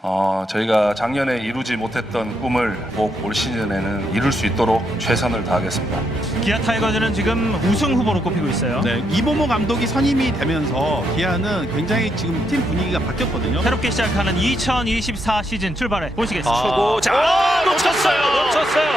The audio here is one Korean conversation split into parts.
어, 저희가 작년에 이루지 못했던 꿈을 꼭 올 시즌에는 이룰 수 있도록 최선을 다하겠습니다. 기아 타이거즈는 지금 우승 후보로 꼽히고 있어요. 네, 이보모 감독이 선임이 되면서 기아는 굉장히 지금 팀 분위기가 바뀌었거든요. 새롭게 시작하는 2024 시즌 출발해 보시겠습니다. 아. 초고 자 아, 놓쳤어요. 놓쳤어요.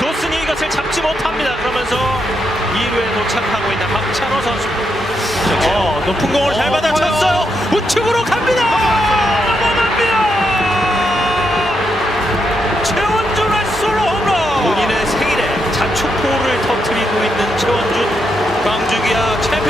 도슨이 이것을 잡지 못합니다. 그러면서 2루에 도착하고 있는 박찬호 선수. 어, 높은 공을 잘 받아쳤어요. 우측으로 갑니다.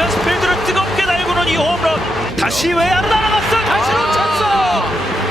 챔피언스 필드를 뜨겁게 달구는 이 홈런. 다시 왜 안 날아갔어? 다시 놓쳤어.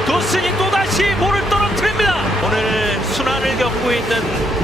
도슨이 또 다시 볼을 떨어뜨립니다. 오늘 순환을 겪고 있는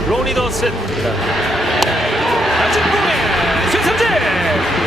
로니 도슨. 낮은 공에 최선재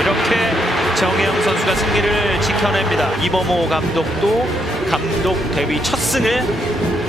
이렇게 정혜영 선수가 승리를 지켜냅니다. 이범호 감독도 감독 데뷔 첫 승을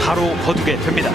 바로 거두게 됩니다.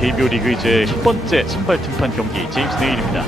KBO 리그 이제 첫 번째 선발 등판 경기 제임스 네일입니다.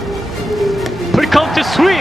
풀카운트 스윙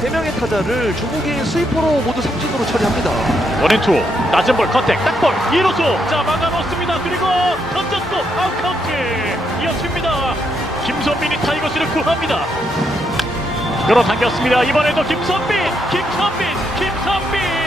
3명의 타자를 중국인 스위퍼로 모두 삼진으로 처리합니다. 원앤투 낮은 볼 컨택 딱볼 2루수 자 막아놓습니다. 그리고 던졌고 아웃카운트! 이어집니다. 김선빈이 타이거스를 구합니다. 끌어당겼습니다. 이번에도 김선빈 김선빈 김선빈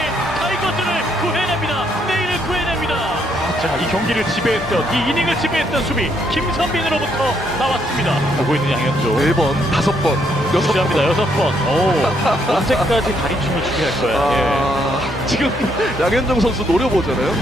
자 이 경기를 지배했던 이 이닝을 지배했던 수비 김선빈으로부터 나왔습니다 보고 있는 양현종 4번, 5번, 6번. 주합니다 여섯 번 오, 언제까지 다리춤을 추게 할 거야 예. 아, 지금 양현종 선수 노려보잖아요.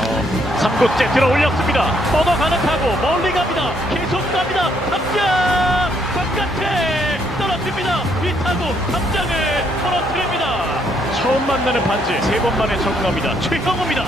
3구째 들어 올렸습니다. 뻗어가는 타고 멀리 갑니다. 계속 갑니다. 탑장 바깥에 떨어집니다. 이 타고 탑장을 떨어뜨립니다. 처음 만나는 반지 세 번 만에 적응합니다. 최형우입니다.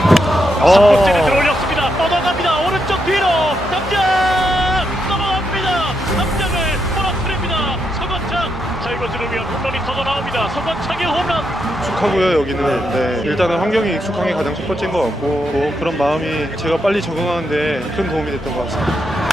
3구째를 들어 올렸습니다. 뻗어갑니다. 오른쪽 뒤로 탑장 넘어갑니다. 탑장을 떨어뜨립니다. 서건창 타이거즈를 위한 홈런이 터져 나옵니다. 서건창의 홈런. 익숙하고요 여기는 네, 일단은 환경이 익숙한 게 가장 첫 번째인 것 같고 뭐 그런 마음이 제가 빨리 적응하는데 큰 도움이 됐던 것 같습니다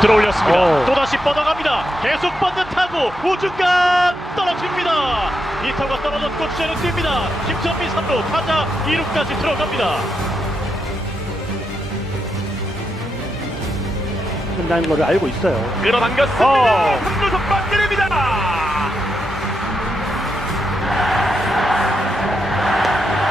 들어 올렸습니다. 또다시 뻗어갑니다. 계속 뻗는 타구 우중간 떨어집니다. 이 타구가 떨어졌고 주자는 뜁니다. 김선민 3루 타자 2루까지 들어갑니다. 한다는 것을 알고 있어요. 끌어당겼습니다. 3루 선방 때립니다.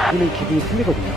우리는 기분이 틀리거든요.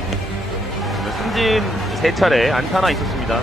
삼진 세 차례 안타나 있었습니다.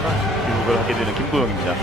기록을 하게 되는 김도영입니다.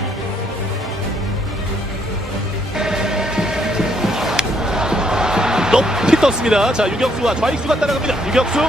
높이 떴습니다. 자, 유격수와 좌익수가 따라갑니다. 유격수. 오!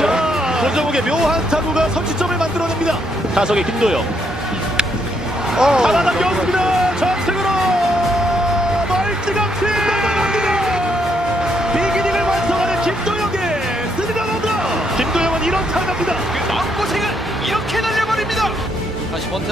자, 권정욱의 묘한 타구가 선취점을 만들어냅니다. 타석의 김도영. 잡아당겼습니다.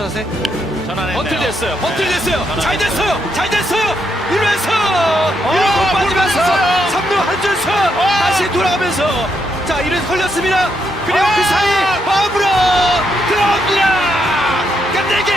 하세. 번트 됐어요. 번트 됐어요. 잘 됐어요. 잘 됐어요. 1루에서 1루 빠지면서 3루 한줄서 다시 돌아가면서 자 1루 걸렸습니다. 그리고 그 사이 마음으로 들어옵니다. 끝내기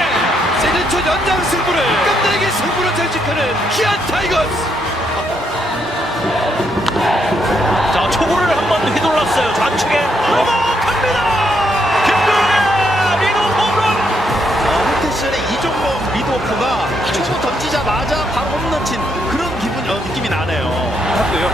시즌 초 연장 승부를 끝내기 승부를 결집하는 기아 타이거스. 자 초구를 한번 휘둘렀어요. 좌측에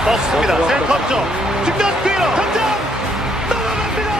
떴습니다. 센터 쪽 중전 뒤로 던져 넘어갑니다.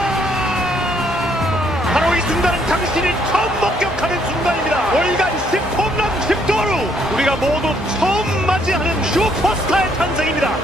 바로 이 순간은 당신이 처음 목격하는 순간입니다. 월간 10홈런 10도루 우리가 모두 처음 맞이하는 슈퍼스타의 탄생입니다.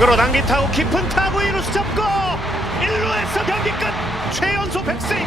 끌어당긴 타고 깊은 타구 이루수 잡고 1루에서 경기 끝 최연소 100세이브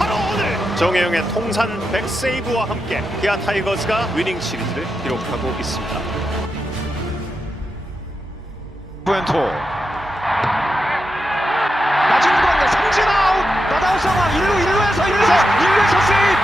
바로 오늘 정혜영의 통산 100세이브와 함께 기아 타이거즈가 위닝 시리즈를 기록하고 있습니다 부엔토 낮은 공에 삼진 아웃. 나다운 상황 1루 1루에서 1루에서 1루에서 세이브.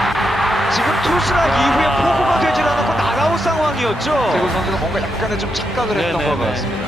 지금 투수라 이후에 포구가 되질 않았고 나가웃 상황이었죠. 세구 선수가 뭔가 약간의 좀 착각을 했던 네네네. 것 같습니다.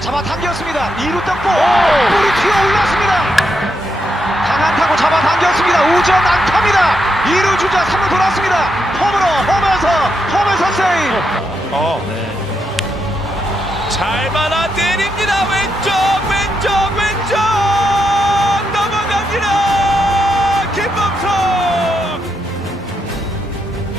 잡아 당겼습니다. 2루 땅볼. 볼이 튀어 올랐습니다. 안타고 잡아당겼습니다. 우전 안타입니다. 2루 주자 3루 돌았습니다. 홈으로 홈에서 홈에서 세이. 어. 어. 네. 잘 받아들이.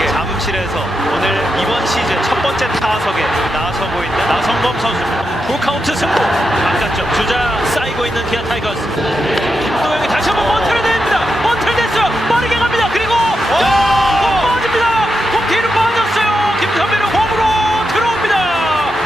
함께 잠실에서 오늘 이번 시즌 첫 번째 타석에 나서고 있는 나성범 선수. 풀카운트 승부. 바깥쪽 주자 쌓이고 있는 기아 타이거스. 김도영이 다시 한번 번트를 냅니다. 번트를 냈어요. 빠르게 갑니다. 그리고 빠집니다. 홈 뒤로 빠졌어요. 김선배는 홈으로 들어옵니다.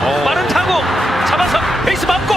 오. 빠른 타구. 잡아서 베이스 밟고.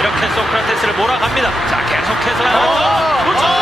이렇게 소크라테스를 몰아갑니다. 자 계속해서 나가서 놓쳐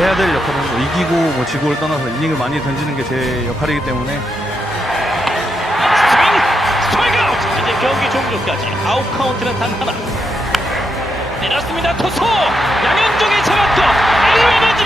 해야 될 역할은 뭐 이기고 뭐 지고를 떠나서 이닝을 많이 던지는 게 제 역할이기 때문에. 스윙 스트라이크 아웃! 이제 경기 종료까지. 아웃 카운트는 단 하나. 내렸습니다. 토소 양현종이 잡았고 1루 맞으면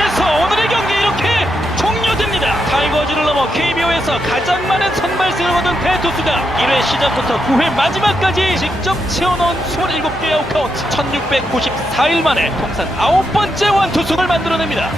시작부터 9회 마지막까지 직접 채워넣은 27개의 아웃 카운트. 1694일 만에 통산 아홉 번째 완투승을 만들어냅니다.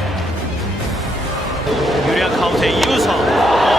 유리한 카운트의 이우성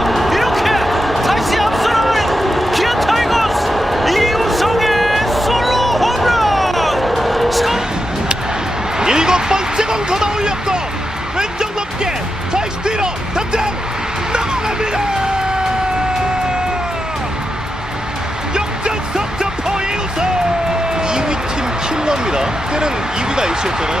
킬러입니다. 그때는 2위가 에이스였잖아요.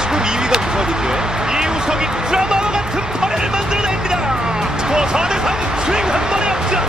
지금 2위가 부산이죠. 이우성이 드라마와 같은 퍼레를 만들어냅니다. 스코어 4대3 스윙 한 번에 역전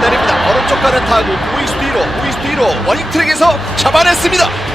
때립니다. 오른쪽 가는 타구 우익수 뒤로 우익수 뒤로 워닝 트랙에서 잡아냈습니다.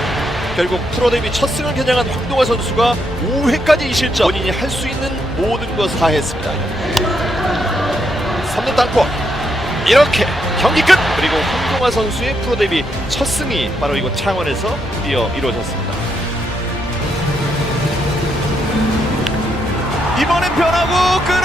결국 프로 데뷔 첫 승을 겨냥한 황동화 선수가 5회까지 2실점 본인이 할 수 있는 모든 것을 다 했습니다. 3루 땅볼 이렇게 경기 끝 그리고 황동화 선수의 프로 데뷔 첫 승이 바로 이곳 창원에서 드디어 이루어졌습니다. 이번엔 변하고 끌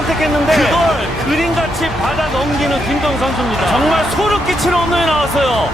선택했는데 그걸 그림같이 받아 넘기는 김동 선수입니다. 정말 소름 끼치는 홈런이 나왔어요.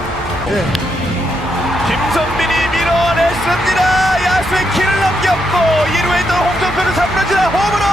김성민이 밀어냈습니다. 야수의 키를 넘겼고 1루에 있던 홍정표를 3루 지나 홈으로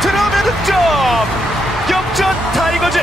들어오면 득점. 역전 타이거즈.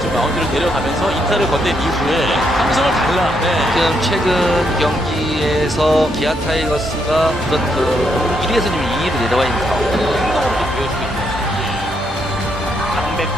지금 마운드를 내려가면서 인타를 건넨 이후에 함성을 달라. 지금 최근 경기에서 기아 타이거스가 그런 그 1위에서 지금 2위로 내려와 있는 상황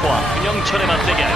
강백호와 균형철의 맞대결.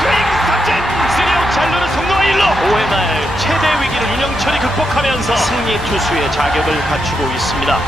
스윙 삼진! 스리아웃 잘루는 송노와 1루! 5회 말 최대 위기를 윤영철이 극복하면서 승리 투수의 자격을 갖추고 있습니다.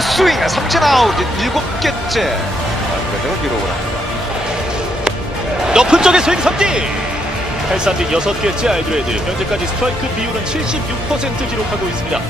스윙 삼진 아웃 일곱 개째 그대로 기록을 합니다 높은 쪽에 스윙 삼진 8삼진 6개째 알드레드 현재까지 스트라이크 비율은 76% 기록하고 있습니다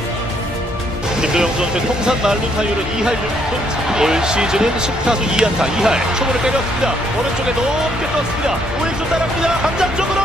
김도영 선수의 통산 말루 타율은 2할 6푼 올 시즌은 10타수 2안타 2할. 초구를 때렸습니다. 오른쪽에 높게 떴습니다. 오익수 따라갑니다. 감장 쪽으로!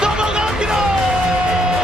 넘어갑니다!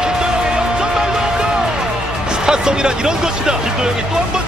김도영의 역전 말루 홈런 스타성이란 이런 것이다. 김도영이 또 한 번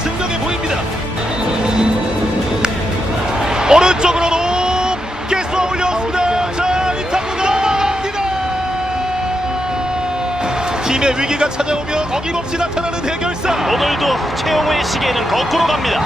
위기가 찾아오면 어김없이 나타나는 해결사. 오늘도 최용호의 시계는 거꾸로 갑니다.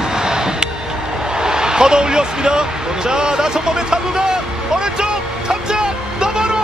걷어 올렸습니다. 자, 나성범의 타구가 오른쪽 탐장 넘어로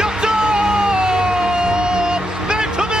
역전! 백투백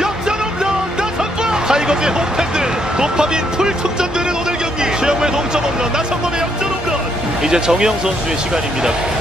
역전 홈런 나성범! 타이거즈의 홈팬들 도파민 풀 충전되는 오늘 경기 최영우의 동점 홈런 나성범의 역전 홈런 이제 정희영 선수의 시간입니다.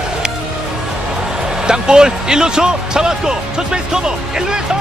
땅볼 1루수 잡았고 첫 베이스 커버 1루에서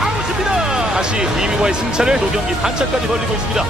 아웃입니다. 다시 2위와의 승차를 두 경기 반차까지 벌리고 있습니다.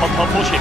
퍼퍼 포식.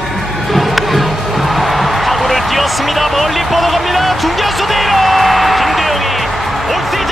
타구를 띄었습니다. 멀리 뻗어갑니다. 중견수 대로 김대영이 올 시즌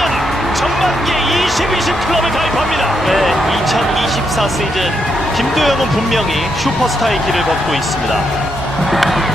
전반기 20, 20 클럽에 가입합니다. 네, 2024 시즌 김도영은 분명히 슈퍼스타의 길을 걷고 있습니다.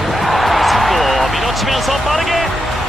3구 밀어치면서 빠르게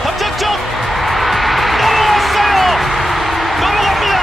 담장 쪽 넘어왔어요. 넘어갑니다.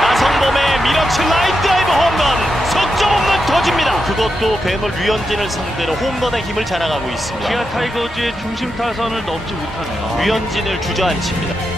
나성범의 밀어 원투펀치 라인 드라이브 홈런 석점 홈런 터집니다 그것도 괴물 류현진을 상대로 홈런의 힘을 자랑하고 있습니다. 기아 타이거즈의 중심 타선을 넘지 못하네요. 류현진을 주저앉힙니다.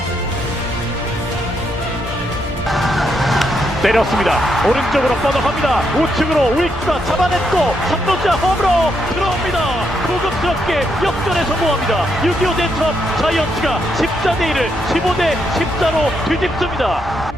때렸습니다. 오른쪽으로 뻗어갑니다. 우측으로 우익수가 잡아냈고 3루자 홈으로 들어옵니다. 고급스럽게 역전에 성공합니다. 6.25 대첩 자이언츠가 14대 1을 15대 14로 뒤집습니다.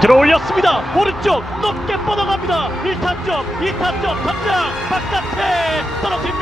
들어올렸습니다. 오른쪽 높게 뻗어갑니다. 1타점, 2타점, 탑장 바깥에 떨어집니다.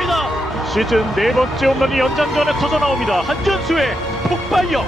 시즌 네 번째 홈런이 연장전에 터져 나옵니다. 한준수의 폭발력.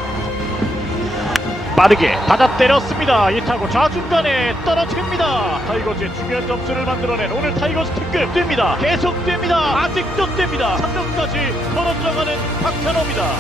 빠르게 받아 때렸습니다. 이 타고 좌중간에 떨어집니다. 타이거즈의 중요한 점수를 만들어낸 오늘 타이거즈 특급 됩니다. 계속 됩니다. 아직도 됩니다. 3루까지 걸어 들어가는 박찬호입니다.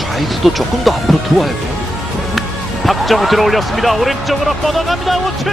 좌익수도 조금 더 앞으로 들어와야 돼요. 박정우 들어올렸습니다. 오른쪽으로 뻗어갑니다. 우측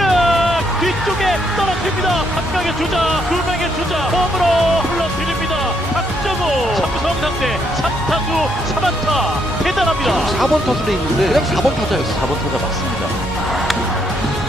뒤쪽에 떨어집니다. 한 명의 주자, 두 명의 주자 홈으로 불러드립니다. 박정우 삼성 상대 3타수 3안타 대단합니다. 4번 타수로 있는데 그냥 4번 타자였어. 4번 타자 맞습니다.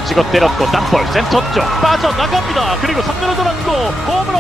찍어 때렸고 땅볼 센터 쪽 빠져나갑니다. 그리고 3루로 돌았고 홈으로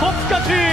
홈까지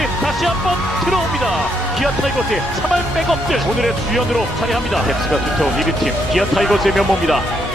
기아 타이거즈의 3할 백업들 오늘의 주연으로 자리합니다. 뎁스가 두터운 1위팀 기아 타이거즈의 면모입니다.